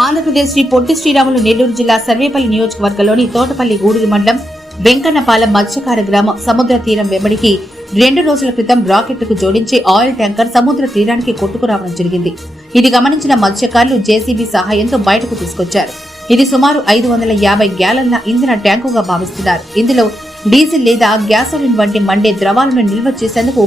ఆంధ్రప్రదేశ్ శ్రీ పొట్టి శ్రీరాములు నెల్లూరు జిల్లా సర్వేపల్లి నియోజకవర్గంలోని తోటపల్లి గూడూరు మండలం వెంకన్నపాలెం మత్స్యకార గ్రామం సముద్ర తీరం వెంబడికి రెండు రోజుల క్రితం రాకెట్కు జోడించే ఆయిల్ ట్యాంకర్ సముద్ర తీరానికి కొట్టుకురావడం జరిగింది. ఇది గమనించిన మత్స్యకారులు జేసీబీ సహాయంతో బయటకు తీసుకొచ్చారు. ఇది సుమారు ఐదు వందల యాభై గ్యాలన్ల ఇంధన ట్యాంకుగా భావిస్తున్నారు. ఇందులో డీజిల్ లేదా గ్యాసోలిన్ వంటి మండే ద్రవాలను నిల్వ చేసేందుకు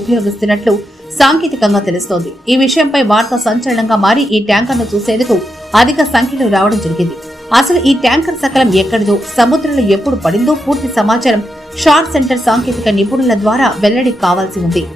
ఉపయోగిస్తున్నట్లు సాంకేతికంగా తెలుస్తోంది. ఈ విషయంపై వార్త సంచలనంగా మారి ఈ ట్యాంకర్ను చూసేందుకు అధిక సంఖ్యలో రావడం జరిగింది. అసలు ఈ ట్యాంకర్ సకలం ఎక్కడిదో సముద్రంలో ఎప్పుడు పడిందో పూర్తి సమాచారం షార్ట్ సెంటర్ సాంకేతిక నిపుణుల ద్వారా వెల్లడి కావాల్సి ఉంది.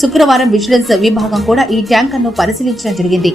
శుక్రవారం విజిలెన్స్ విభాగం కూడా ఈ ట్యాంకర్ను పరిశీలించడం జరిగింది.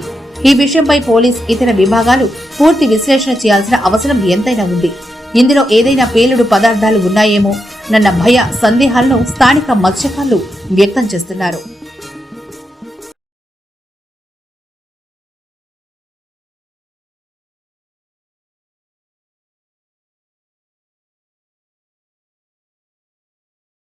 ఈ విషయంపై పోలీస్ ఇతర విభాగాలు పూర్తి విశ్లేషణ చేయాల్సిన అవసరం ఎంతైనా ఉంది. ఇందులో ఏదైనా పేలుడు పదార్థాలు ఉన్నాయేమో? నన్న భయ సందేహాలను స్థానిక మత్స్యకారులు వ్యక్తం చేస్తున్నారు.